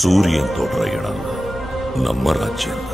சூரியன் தொடுற இடம் நம்ம ராஜ்யம்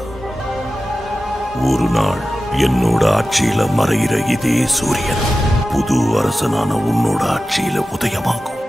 ஒரு நாள் என்னோட ஆட்சியில மறையிற இதே சூரியன் புது அரசனான உன்னோட ஆட்சியில உதயமாகும்.